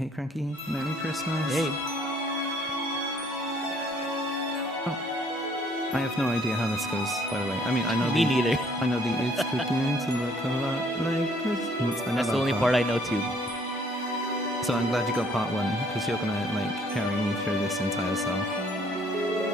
Hey, Cranky. Merry Christmas. Hey. Oh. I have no idea how this goes, by the way. I mean, I know Me the, neither. I know the it's beginning to look a lot like Christmas. That's the only part I know too. So I'm glad you got part one because you're gonna like carry me through this entire song.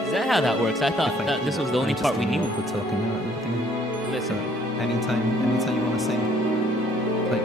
Is that how that works? I thought I that this was the only just part we knew. We're talking about everything. So Listen. anytime, anytime you want to sing, like,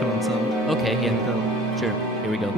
come on, song. Okay, yeah, go. sure. Here we go.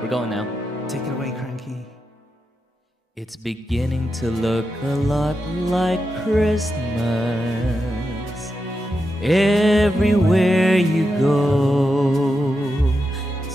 We're going now. Take it away, Cranky. It's beginning to look a lot like Christmas. Everywhere you go,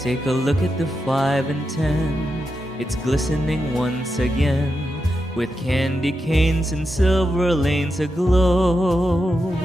take a look at the five and ten. It's glistening once again with candy canes and silver lanes aglow.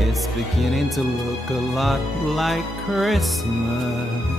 It's beginning to look a lot like Christmas.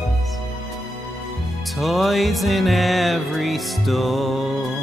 Toys in every store.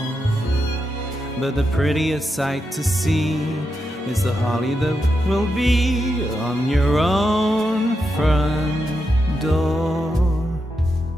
But the prettiest sight to see is the holly that will be on your own front door.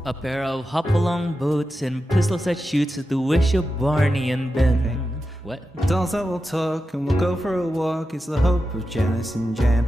A pair of hop-along boots and pistols that shoots at the wish of Barney and Ben. What? Dolls that will talk and we'll go for a walk is the hope of Janice and Jen.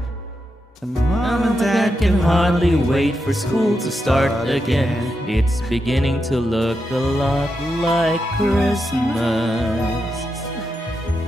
And mom and dad can hardly wait for school to start again. It's beginning to look a lot like Christmas.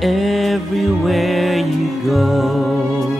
Everywhere you go,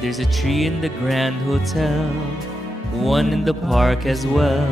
there's a tree in the Grand Hotel, one in the park as well.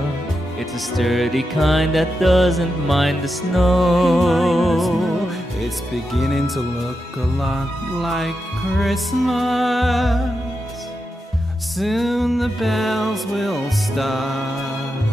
It's a sturdy kind that doesn't mind the snow. It's beginning to look a lot like Christmas. Soon the bells will start.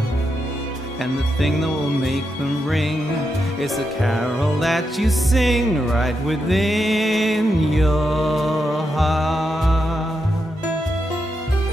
And the thing that will make them ring is the carol that you sing right within your heart.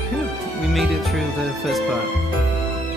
Phew, We made it through the first part.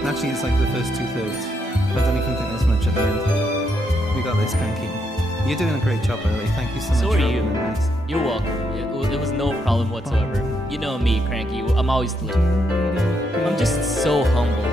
Actually, it's like the first two thirds. I don't even think there's much at the end. We got this, Cranky. You're doing a great job, by the way. Thank you so much. So are for you. opening this. You're welcome. It it was no problem whatsoever. You know me, cranky. I'm always late. I'm just so humble.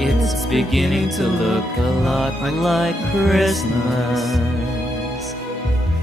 It's beginning to look a lot like Christmas.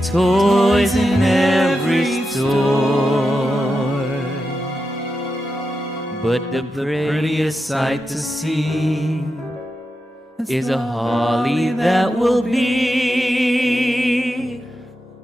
Toys in every store. But the prettiest sight to see is a holly that will be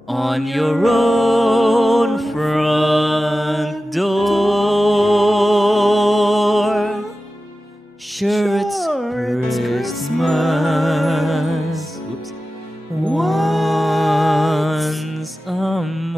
on your own front door. Sure, it's Christmas. Oops. Once a more.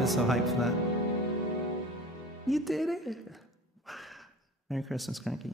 Was so hyped for that. You did it. Merry Christmas, Cranky.